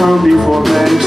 come before bed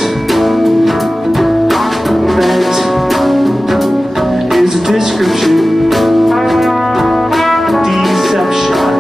Bed is a description Deception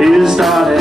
is not it.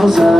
goes on.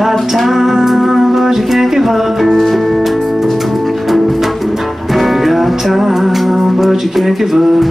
got time, but you can't give up. You got time, but you can't give up.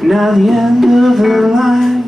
Now the end of the line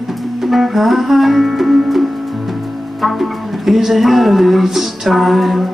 is ahead of its time.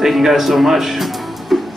Thank you guys so much.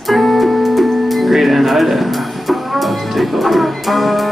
Great Aunt Ida about to take over.